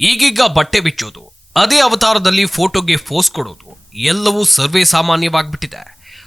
ಈಗೀಗ ಬಟ್ಟೆ ಬಿಚ್ಚೋದು, ಅದೇ ಅವತಾರದಲ್ಲಿ ಫೋಟೋಗೆ ಫೋಸ್ ಕೊಡೋದು, ಎಲ್ಲವೂ ಸರ್ವೇ ಸಾಮಾನ್ಯವಾಗ್ಬಿಟ್ಟಿದೆ.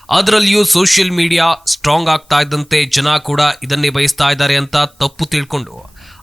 ಅದರಲ್ಲಿಯೂ ಸೋಷಿಯಲ್ ಮೀಡಿಯಾ ಸ್ಟ್ರಾಂಗ್ ಆಗ್ತಾ ಇದ್ದಂತೆ ಜನ ಕೂಡ ಇದನ್ನೇ ಬಯಸ್ತಾ ಇದ್ದಾರೆ ಅಂತ ತಪ್ಪು ತಿಳ್ಕೊಂಡು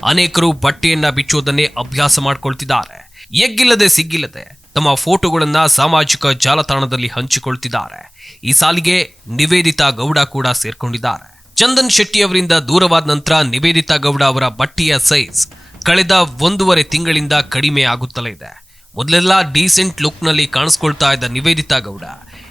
ಅನೇಕರು ಬಟ್ಟೆಯನ್ನ ಬಿಚ್ಚೋದನ್ನೇ ಅಭ್ಯಾಸ ಮಾಡ್ಕೊಳ್ತಿದ್ದಾರೆ. ಎಗ್ಗಿಲ್ಲದೆ ಸಿಗ್ಗಿಲ್ಲದೆ ತಮ್ಮ ಫೋಟೋಗಳನ್ನ ಸಾಮಾಜಿಕ ಜಾಲತಾಣದಲ್ಲಿ ಹಂಚಿಕೊಳ್ತಿದ್ದಾರೆ. ಈ ಸಾಲಿಗೆ ನಿವೇದಿತಾ ಗೌಡ ಕೂಡ ಸೇರ್ಕೊಂಡಿದ್ದಾರೆ. ಚಂದನ್ ಶೆಟ್ಟಿ ಅವರಿಂದ ದೂರವಾದ ನಂತರ ನಿವೇದಿತಾ ಗೌಡ ಅವರ ಬಟ್ಟೆಯ ಸೈಜ್ ಕಳೆದ ಒಂದೂವರೆ ತಿಂಗಳಿಂದ ಕಡಿಮೆ ಆಗುತ್ತಲೇ ಇದೆ. ಮೊದಲೆಲ್ಲ ಡೀಸೆಂಟ್ ಲುಕ್ನಲ್ಲಿ ಕಾಣಿಸ್ಕೊಳ್ತಾ ಇದ್ದ ನಿವೇದಿತಾ ಗೌಡ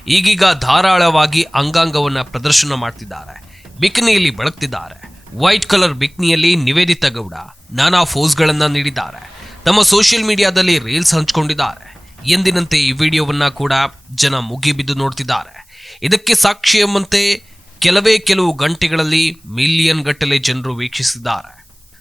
ಈಗೀಗ ಧಾರಾಳವಾಗಿ ಅಂಗಾಂಗವನ್ನು ಪ್ರದರ್ಶನ ಮಾಡ್ತಿದ್ದಾರೆ. ಬಿಕ್ನಿಯಲ್ಲಿ ಬಳಕ್ತಿದ್ದಾರೆ ವೈಟ್ ಕಲರ್ ಬಿಕ್ನಿಯಲ್ಲಿ ನಿವೇದಿತಾ ಗೌಡ ನಾನಾ ಫೋಸ್ಗಳನ್ನು ನೀಡಿದ್ದಾರೆ. ತಮ್ಮ ಸೋಷಿಯಲ್ ಮೀಡಿಯಾದಲ್ಲಿ ರೀಲ್ಸ್ ಹಂಚಿಕೊಂಡಿದ್ದಾರೆ. ಎಂದಿನಂತೆ ಈ ವಿಡಿಯೋವನ್ನ ಕೂಡ ಜನ ಮುಗಿಬಿದ್ದು ನೋಡ್ತಿದ್ದಾರೆ. ಇದಕ್ಕೆ ಸಾಕ್ಷಿ ಎಂಬಂತೆ ಕೆಲವೇ ಕೆಲವು ಗಂಟೆಗಳಲ್ಲಿ ಮಿಲಿಯನ್ ಗಟ್ಟಲೆ ಜನರು ವೀಕ್ಷಿಸಿದ್ದಾರೆ.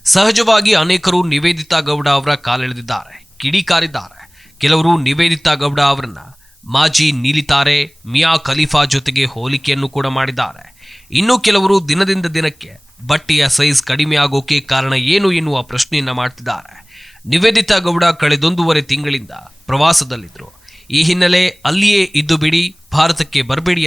ಸಹಜವಾಗಿ ಅನೇಕರು ನಿವೇದಿತಾ ಗೌಡ ಅವರ ಕಾಲೆಳೆದಿದ್ದಾರೆ, ಕಿಡಿಕಾರಿದ್ದಾರೆ. ಕೆಲವರು ನಿವೇದಿತಾ ಗೌಡ ಅವರನ್ನ ಮಾಜಿ ನೀಲಿತಾರೆ, ಮಿಯಾ ಖಲೀಫಾ ಜೊತೆಗೆ ಹೋಲಿಕೆಯನ್ನು ಕೂಡ ಮಾಡಿದ್ದಾರೆ. ಇನ್ನು ಕೆಲವರು ದಿನದಿಂದ ದಿನಕ್ಕೆ ಬಟ್ಟೆಯ ಸೈಜ್ ಕಡಿಮೆ ಆಗೋಕೆ ಕಾರಣ ಏನು ಎನ್ನುವ ಪ್ರಶ್ನೆಯನ್ನ ಮಾಡ್ತಿದ್ದಾರೆ. ನಿವೇದಿತಾ ಗೌಡ ಕಳೆದೊಂದೂವರೆ ತಿಂಗಳಿಂದ ಪ್ರವಾಸದಲ್ಲಿದ್ದರು ಈ ಹಿನ್ನೆಲೆ ಅಲ್ಲಿಯೇ ಇದ್ದು ಬಿಡಿ, ಭಾರತಕ್ಕೆ ಬರಬೇಡಿ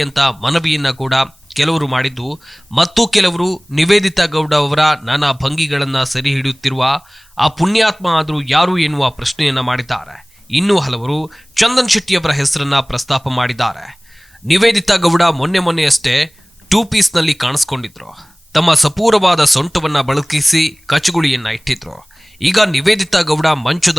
ಅಂತ ಮನವಿಯನ್ನ ಕೂಡ ಕೆಲವರು ಮಾಡಿದ್ದು ಮತ್ತು ಕೆಲವರು ನಿವೇದಿತಾ ಗೌಡ ಅವರ ನಾನಾ ಭಂಗಿಗಳನ್ನು ಸರಿ ಹಿಡಿಯುತ್ತಿರುವ ಆ ಪುಣ್ಯಾತ್ಮ ಆದರೂ ಯಾರು ಎನ್ನುವ ಪ್ರಶ್ನೆಯನ್ನು ಮಾಡಿದ್ದಾರೆ. ಇನ್ನೂ ಹಲವರು ಚಂದನ್ ಶೆಟ್ಟಿಯವರ ಹೆಸರನ್ನ ಪ್ರಸ್ತಾಪ ಮಾಡಿದ್ದಾರೆ. ನಿವೇದಿತಾ ಗೌಡ ಮೊನ್ನೆ ಮೊನ್ನೆಯಷ್ಟೇ ಟೂ ಪೀಸ್ನಲ್ಲಿ ಕಾಣಿಸ್ಕೊಂಡಿದ್ರು. ತಮ್ಮ ಸಪೂರವಾದ ಸೊಂಟವನ್ನ ಬಳಕಿಸಿ ಕಚಗುಳಿಯನ್ನ ಇಟ್ಟಿದ್ರು. ಈಗ ನಿವೇದಿತಾ ಗೌಡ ಮಂಚದ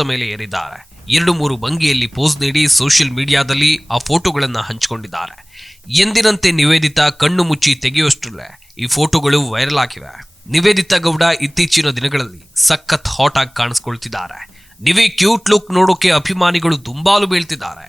ಮೇಲೆ ಏರಿದ್ದಾರೆ. ಎರಡು ಮೂರು ಭಂಗಿಯಲ್ಲಿ ಪೋಸ್ ನೀಡಿ ಸೋಷಿಯಲ್ ಮೀಡಿಯಾದಲ್ಲಿ ಆ ಫೋಟೋಗಳನ್ನು ಹಂಚಿಕೊಂಡಿದ್ದಾರೆ. ಎಂದಿನಂತೆ ನಿವೇದಿತಾ ಕಣ್ಣು ಮುಚ್ಚಿ ತೆಗೆಯುವಷ್ಟರಲ್ಲೇ ಈ ಫೋಟೋಗಳು ವೈರಲ್ ಆಗಿವೆ. ನಿವೇದಿತಾ ಗೌಡ ಇತ್ತೀಚಿನ ದಿನಗಳಲ್ಲಿ ಸಖತ್ ಹಾಟ್ ಆಗಿ ಕಾಣಿಸ್ಕೊಳ್ತಿದ್ದಾರೆ. ನೀವೇ ಕ್ಯೂಟ್ ಲುಕ್ ನೋಡೋಕೆ ಅಭಿಮಾನಿಗಳು ದುಂಬಾಲು ಬೀಳ್ತಿದ್ದಾರೆ.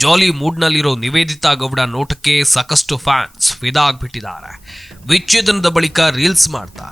ಜಾಲಿ ಮೂಡ್ನಲ್ಲಿರೋ ನಿವೇದಿತಾ ಗೌಡ ನೋಟಕ್ಕೆ ಸಾಕಷ್ಟು ಫ್ಯಾನ್ಸ್ ಫಿದಾ ಆಗ್ಬಿಟ್ಟಿದ್ದಾರೆ. ವಿಚ್ಛೇದನದ ಬಳಿಕ ರೀಲ್ಸ್ ಮಾಡ್ತಾ,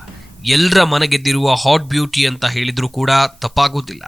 ಎಲ್ಲರ ಮನೆಗೆದ್ದಿರುವ ಹಾಟ್ ಬ್ಯೂಟಿ ಅಂತ ಹೇಳಿದ್ರು ಕೂಡ ತಪ್ಪಾಗೋದಿಲ್ಲ.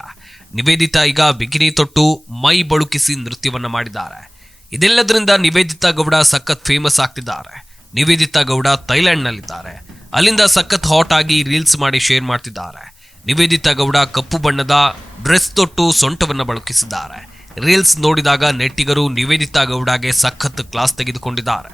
ನಿವೇದಿತಾ ಈಗ ಬಿಕಿನಿ ತೊಟ್ಟು ಮೈ ಬಳುಕಿಸಿ ನೃತ್ಯವನ್ನು ಮಾಡಿದ್ದಾರೆ. ಇದೆಲ್ಲದರಿಂದ ನಿವೇದಿತಾ ಗೌಡ ಸಖತ್ ಫೇಮಸ್ ಆಗ್ತಿದ್ದಾರೆ. ನಿವೇದಿತಾ ಗೌಡ ಥೈಲ್ಯಾಂಡ್ನಲ್ಲಿದ್ದಾರೆ. ಅಲ್ಲಿಂದ ಸಖತ್ ಹಾಟ್ ಆಗಿ ರೀಲ್ಸ್ ಮಾಡಿ ಶೇರ್ ಮಾಡ್ತಿದ್ದಾರೆ. ನಿವೇದಿತಾ ಗೌಡ ಕಪ್ಪು ಬಣ್ಣದ ಡ್ರೆಸ್ ತೊಟ್ಟು ಸೊಂಟವನ್ನು ಬಳಕಿಸಿದ್ದಾರೆ. ರೀಲ್ಸ್ ನೋಡಿದಾಗ ನೆಟ್ಟಿಗರು ನಿವೇದಿತಾ ಗೌಡಗೆ ಸಖತ್ ಕ್ಲಾಸ್ ತೆಗೆದುಕೊಂಡಿದ್ದಾರೆ.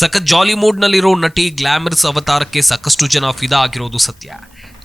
ಸಖತ್ ಜಾಲಿ ಮೂಡ್ನಲ್ಲಿರೋ ನಟಿ ಗ್ಲಾಮರ್ಸ್ ಅವತಾರಕ್ಕೆ ಸಾಕಷ್ಟು ಜನ ಫಿದಾ ಆಗಿರೋದು ಸತ್ಯ.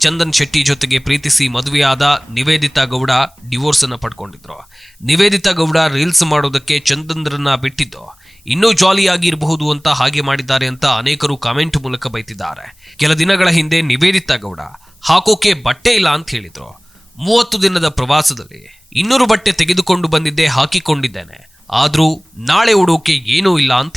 ಚಂದನ್ ಶೆಟ್ಟಿ ಜೊತೆಗೆ ಪ್ರೀತಿಸಿ ಮದುವೆಯಾದ ನಿವೇದಿತಾ ಗೌಡ ಡಿವೋರ್ಸ್ ಅನ್ನ ಪಡ್ಕೊಂಡಿದ್ರು. ನಿವೇದಿತಾ ಗೌಡ ರೀಲ್ಸ್ ಮಾಡೋದಕ್ಕೆ ಚಂದನ್ರನ್ನ ಬಿಟ್ಟಿದ್ದು. ಇನ್ನೂ ಜಾಲಿಯಾಗಿ ಇರಬಹುದು ಅಂತ ಹಾಗೆ ಮಾಡಿದ್ದಾರೆ ಅಂತ ಅನೇಕರು ಕಾಮೆಂಟ್ ಮೂಲಕ ಬೈತಿದ್ದಾರೆ. ಕೆಲ ದಿನಗಳ ಹಿಂದೆ ನಿವೇದಿತಾ ಗೌಡ ಹಾಕೋಕೆ ಬಟ್ಟೆ ಇಲ್ಲ ಅಂತ ಹೇಳಿದ್ರು. ಮೂವತ್ತು ದಿನದ ಪ್ರವಾಸದಲ್ಲಿ ಇನ್ನೂರು ಬಟ್ಟೆ ತೆಗೆದುಕೊಂಡು ಬಂದಿದ್ದೆ ಹಾಕಿಕೊಂಡಿದ್ದೇನೆ. ಆದರೂ ನಾಳೆ ಉಡೋಕೆ ಏನೂ ಇಲ್ಲ ಅಂತ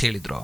ಹೇಳಿದ್ರು.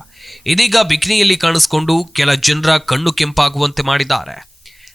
ಇದೀಗ ಬಿಕಿನಿಯಲ್ಲಿ ಕಾಣಿಸ್ಕೊಂಡು ಕೆಲ ಜನರ ಕಣ್ಣು ಕೆಂಪಾಗುವಂತೆ ಮಾಡಿದ್ದಾರೆ.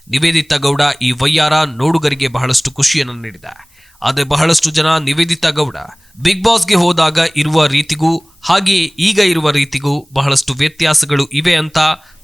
ನಿವೇದಿತಾ ಗೌಡ ಈ ವೈಯಾರ ನೋಡುಗರಿಗೆ ಬಹಳಷ್ಟು ಖುಷಿಯನ್ನು ನೀಡಿದೆ. ಆದರೆ ಬಹಳಷ್ಟು ಜನ ನಿವೇದಿತಾ ಗೌಡ ಬಿಗ್ ಬಾಸ್ಗೆ ಹೋದಾಗ ಇರುವ ರೀತಿಗೂ, ಹಾಗೆಯೇ ಈಗ ಇರುವ ರೀತಿಗೂ ಬಹಳಷ್ಟು ವ್ಯತ್ಯಾಸಗಳು ಇವೆ ಅಂತ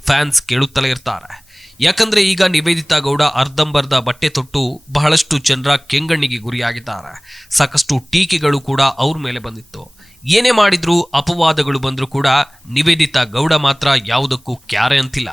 ಫ್ಯಾನ್ಸ್ ಕೇಳುತ್ತಲೇ ಇರ್ತಾರೆ. ಯಾಕಂದ್ರೆ ಈಗ ನಿವೇದಿತಾ ಗೌಡ ಅರ್ಧಂಬರ್ಧ ಬಟ್ಟೆ ತೊಟ್ಟು ಬಹಳಷ್ಟು ಜನರ ಕೆಂಗಣ್ಣಿಗೆ ಗುರಿಯಾಗಿದ್ದಾರೆ. ಸಾಕಷ್ಟು ಟೀಕೆಗಳು ಕೂಡ ಅವ್ರ ಮೇಲೆ ಬಂದಿತ್ತು. ಏನೇ ಮಾಡಿದರೂ ಅಪವಾದಗಳು ಬಂದರೂ ಕೂಡ ನಿವೇದಿತಾ ಗೌಡ ಮಾತ್ರ ಯಾವುದಕ್ಕೂ ಕ್ಯಾರೆ ಅಂತಿಲ್ಲ.